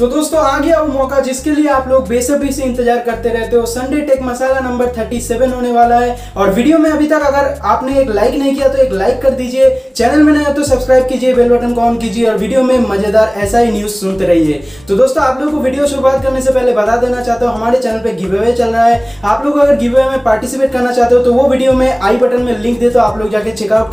तो दोस्तों आ गया वो मौका जिसके लिए आप लोग बेसब्री से इंतज़ार करते रहते हो। संडे टेक मसाला नंबर 37 होने वाला है। और वीडियो में अभी तक अगर आपने एक लाइक नहीं किया तो एक लाइक कर दीजिए। चैनल में नया तो सब्सक्राइब कीजिए बेल बटन को ऑन कीजिए और वीडियो में मज़ेदार ऐसा ही न्यूज़ सुनते रहिए। तो दोस्तों, आप लोग को वीडियो शुरुआत करने से पहले बता देना चाहता हूँ, हमारे चैनल पर गिव अवे चल रहा है। आप लोग अगर गिव अवे में पार्टिसिपेट करना चाहते हो तो वो वीडियो में आई बटन में लिंक दे तो आप लोग जाके चेकआउट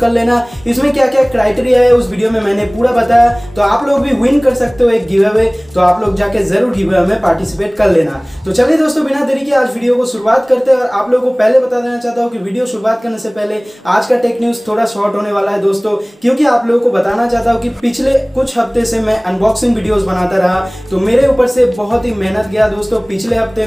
कर लेना। इसमें क्या क्या क्राइटेरिया है, उस वीडियो में मैंने पूरा बताया। तो आप लोग भी विन कर सकते हो एक गिव अवे तो आप लोग जाके ज़रूर गिव में पार्टिसिपेट कर लेना। तो चलिए दोस्तों, बिना देरी के आज वीडियो को शुरुआत करते हैं और आप लोगों को पहले बता देना चाहता हूँ कि वीडियो शुरुआत करने से पहले आज का टेक न्यूज़ थोड़ा शॉर्ट होने वाला है दोस्तों, क्योंकि आप लोगों को बताना चाहता हूँ कि पिछले कुछ हफ़्ते से मैं अनबॉक्सिंग वीडियोस बनाता रहा तो मेरे ऊपर से बहुत ही मेहनत गया दोस्तों पिछले हफ़्ते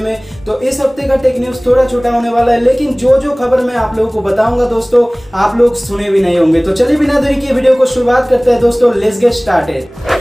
में। तो इस हफ़्ते का टेक न्यूज़ थोड़ा छोटा होने वाला है, लेकिन जो जो खबर मैं आप लोगों को बताऊँगा दोस्तों, आप लोग सुने भी नहीं होंगे। तो चलिए बिना देरी के वीडियो को शुरुआत करते हैं। दोस्तों लेट्स गेट स्टार्टेड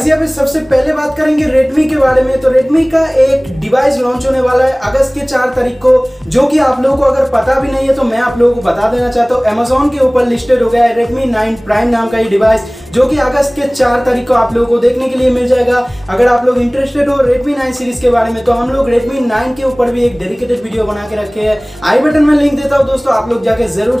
गाइस यहाँ पे सबसे पहले बात करेंगे Redmi के बारे में। तो Redmi का एक डिवाइस लॉन्च होने वाला है अगस्त के चार तारीख को, जो कि आप लोगों को अगर पता भी नहीं है तो मैं आप लोगों को बता देना चाहता हूँ। Amazon के ऊपर लिस्टेड हो गया है Redmi 9 Prime नाम का ये डिवाइस जो कि अगस्त के चार तारीख को आप लोगों को देखने के लिए मिल जाएगा। अगर आप लोग इंटरेस्टेड हो Redmi 9 सीरीज़ के बारे में तो हम लोग Redmi 9 के ऊपर भी एक डेडिकेटेड वीडियो बना के रखे हैं। आई बटन में लिंक देता हूँ दोस्तों, आप लोग जाके ज़रूर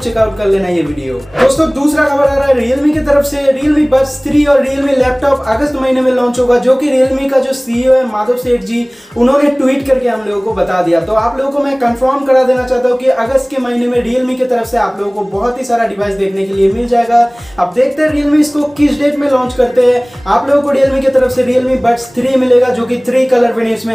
चेकआउट कर लेना ये वीडियो दोस्तों, दूसरा खबर आ रहा है रियलमी की तरफ़ से। रियलमी बस थ्री और रियलमी लैपटॉप अगस्त महीने में लॉन्च होगा, जो कि रियलमी का जो सीईओ है माधव सेठ जी, उन्होंने ट्वीट करके हम लोगों को बता दिया। तो आप लोगों को मैं कंफर्म करा देना चाहता हूँ कि अगस्त के महीने में रियलमी की तरफ़ से आप लोगों को बहुत ही सारा डिवाइस देखने के लिए मिल जाएगा। अब देखते हैं रियलमी इसको किस डेट में लॉन्च करते हैं? आप लोगों को रियलमी की तरफ़ से रियलमी बड्स थ्री मिलेगा, जो कि थ्री कलर वेरियंट्स में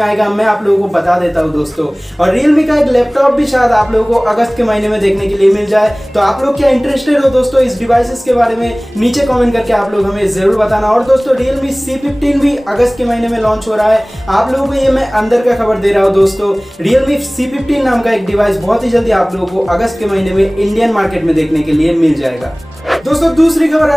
आएगा। मैं आप लोगों को बता देता हूँ दोस्तों। और रियलमी का एक लैपटॉप भी शायद आप लोगों को अगस्त के महीने में देखने के लिए मिल जाए। तो आप लोग क्या इंटरेस्टेड हो दोस्तों इस डिवाइसेस के बारे में? नीचे कमेंट करके आप लोग हमें ज़रूर बताना। और दोस्तों रियलमी सी फिफ्टीन भी अगस्त के महीने में लॉन्च हो रहा है। आप लोगों को ये मैं अंदर का खबर दे रहा हूँ दोस्तों। रियलमी सी फिफ्टीन नाम का एक डिवाइस बहुत ही जल्दी आप लोगों को अगस्त के महीने में इंडियन मार्केट में देखने के लिए मिल जाएगा। दोस्तों, दूसरी खबर आ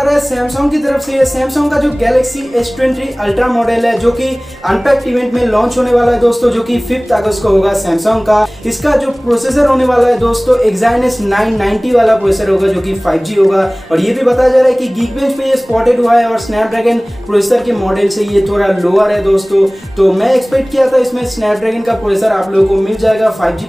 रहा है सैमसंग की तरफ़ से। सैमसंग का जो गैलेक्सी S20 अल्ट्रा मॉडल है, जो कि अनपैक्ट इवेंट में लॉन्च होने वाला है दोस्तों, जो कि फिफ्थ अगस्त को होगा सैमसंग का। इसका जो प्रोसेसर होने वाला है दोस्तों एक्साइनस 990 वाला प्रोसेसर होगा, जो कि 5G होगा। और ये भी बताया जा रहा है कि गीकबेंच पे ये स्पॉटेड हुआ है और स्नैपड्रैगन प्रोसेसर के मॉडल से ये थोड़ा लोअर है दोस्तों। तो मैं एक्सपेक्ट किया था इसमें स्नैपड्रैगन का प्रोसेसर आप लोगों को मिल जाएगा फाइव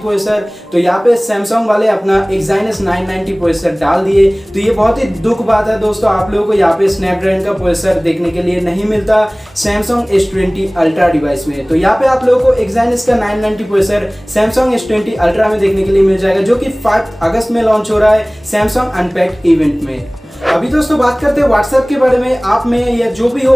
प्रोसेसर तो यहाँ पे सैमसंग वाले अपना एक्साइनस नाइन प्रोसेसर डाल दिए। तो ये बहुत ही दुख बात है दोस्तों, आप लोगों को यहाँ पे स्नैपड्रैगन का प्रोसेसर देखने के लिए नहीं मिलता सैमसंग S20 अल्ट्रा डिवाइस में। तो यहाँ पे आप लोगों को एग्जाइन का 990 प्रोसेसर सैमसंग S20 अल्ट्रा में देखने के लिए मिल जाएगा, जो कि फाइव अगस्त में लॉन्च हो रहा है सैमसंग अनपैक्ट इवेंट में। अभी दोस्तों बात करते हैं व्हाट्सएप के बारे में। आप में या जो भी हो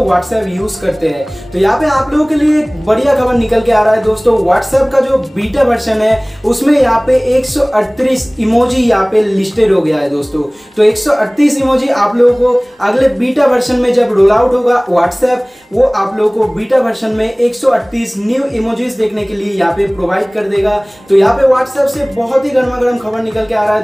व्हाट्सएप यूज़ करते हैं। तो यहाँ पे आप लोगों के लिए एक बढ़िया खबर निकल के आ रहा है दोस्तों। व्हाट्सएप का जो बीटा वर्जन है, उसमें यहाँ पे 138 इमोजी यहाँ पे लिस्टेड हो गया है दोस्तों। तो 138 इमोजी आप लोगों को अगले बीटा वर्जन में जब रोल आउट होगा व्हाट्सएप वो आप लोगों को बीटा वर्जन में 138 न्यू इमोजीज देखने के लिए यहाँ पे प्रोवाइड कर देगा। तो यहाँ पे व्हाट्सएप से बहुत ही गर्मा गर्म खबर निकल के आ रहा है।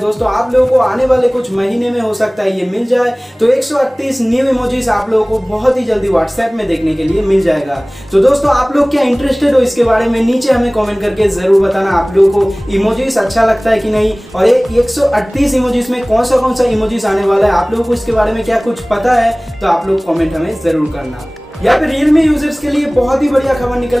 दोस्तों, आप लोगों को आने वाले कुछ महीने में हो सकता है ये मिल जाए। तो 138 न्यू इमोजीज आप लोगों को बहुत ही जल्दी व्हाट्सएप में देखने के लिए मिल जाएगा। तो दोस्तों, आप लोग क्या इंटरेस्टेड हो इसके बारे में, नीचे हमें कमेंट करके ज़रूर बताना। आप लोगों को इमोजीज अच्छा लगता है कि नहीं? और एक इमोजीज में कौन सा कौन सा इमोजीज आने वाला है? आप लोगों को इसके बारे में क्या कुछ पता है? तो आप लोग कॉमेंट हमें ज़रूर करना। यहाँ पे Realme यूज़र्स के लिए बहुत ही बढ़िया खबर निकल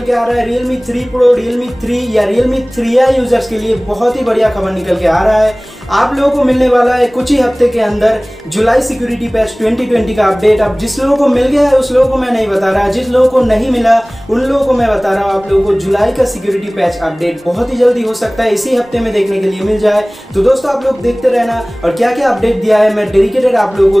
के आ रहा है। Realme 3 Pro, Realme 3 या Realme 3i यूज़र्स के लिए बहुत ही बढ़िया खबर निकल के आ रहा है। आप लोगों को मिलने वाला है कुछ ही हफ़्ते के अंदर जुलाई सिक्योरिटी पैच 2020 का अपडेट। अब जिस लोगों को मिल गया है, उस लोगों को मैं नहीं बता रहा। जिस लोगों को नहीं मिला, उन लोगों को मैं बता रहा हूँ। आप लोगों को जुलाई का सिक्योरिटी पैच अपडेट बहुत ही जल्दी हो सकता है। इसी हफ़्ते में देखने के लिए मिल जाए। तो दोस्तों, आप लोग देखते रहना। और क्या क्या अपडेट दिया है, मैं डेडिकेटेड आप लोगों को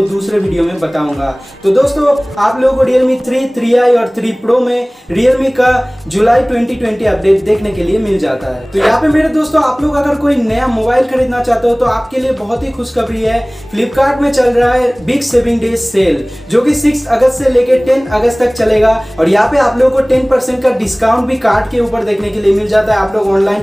दूसरे वीडियो में बताऊँगा। तो दोस्तों, आप लोगों को रियलमी थ्री थ्री आई और थ्री प्रो में रियलमी का जुलाई 2020 अपडेट देखने के लिए मिल जाता है। तो यहाँ पे मेरे दोस्तों, आप लोग अगर कोई नया मोबाइल खरीदना चाहते हो तो आपके लिए बहुत ही खुशखबरी है। फ्लिपकार्ट में चल रहा है बिग सेविंग डे सेल जो कि 6 अगस्त से लेकर 10 अगस्त तक चलेगा। और यहाँ पे आप लोगों को 10 परसेंट का डिस्काउंट भी कार्ड के ऊपर देखने के लिए मिल जाता है। आप लोग ऑनलाइन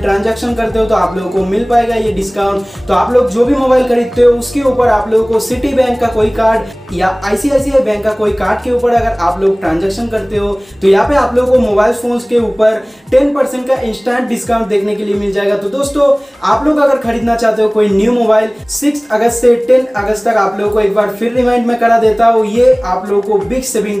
ट्रांजेक्शन करते हो तो आप लोगों को मिल पाएगा ये डिस्काउंट तो आप लोग जो भी मोबाइल खरीदते हो, उसके ऊपर आप लोगों को सिटी बैंक का कोई कार्ड या आईसीआईसीआई बैंक का कोई कार्ड के ऊपर अगर आप लोग ट्रांजेक्शन करते हो तो यहाँ पे आप लोगों को मोबाइल फ़ोन के ऊपर टेन का इंस्टेंट डिस्काउंट देखने के लिए मिल जाएगा। तो दोस्तों, आप लोग अगर खरीदना चाहते हो कोई न्यू मोबाइल सिक्स अगस्त से टेन अगस्त तक आप लोगों को एक बार फिर रिमाइंड में करा देता हूँ, ये आप लोगों को बिग सेविंग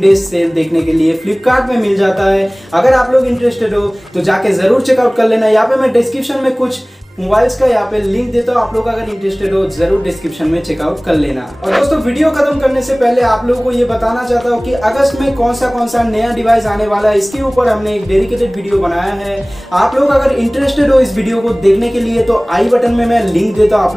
डेज़ सेल देखने के लिए फ्लिपकार्ट में मिल जाता है। अगर आप लोग इंटरेस्टेड हो तो जाके ज़रूर चेकआउट कर लेना। यहाँ पे मैं डिस्क्रिप्शन में कुछ मोबाइल्स का यहाँ पे लिंक देता हूँ, आप लोग अगर इंटरेस्टेड हो, ज़रूर डिस्क्रिप्शन में चेकआउट कर लेना। और दोस्तों वीडियो खत्म करने से पहले आप लोगों को ये बताना चाहता हूँ कि अगस्त में कौन सा कौन सा नया डिवाइस आने वाला है, इसके ऊपर हमने एक डेडिकेटेड वीडियो बनाया है। आप लोग अगर इंटरेस्टेड हो इस वीडियो को देखने के लिए तो आई बटन में मैं लिंक देता हूँ, आप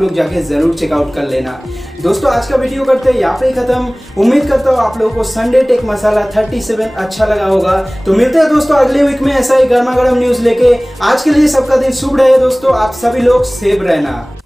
लोग जाके ज़रूर चेकआउट कर लेना। दोस्तों, आज का वीडियो करते हैं, यहाँ पे खत्म। उम्मीद करता हूँ आप लोगों को संडे टेक मसाला 37 अच्छा लगा होगा। तो मिलते हैं दोस्तों, अगले वीक में ऐसा ही गर्मा गर्म न्यूज़ लेके। आज के लिए सबका दिन शुभ रहे दोस्तों, आप सभी लोग सेफ़ रहना।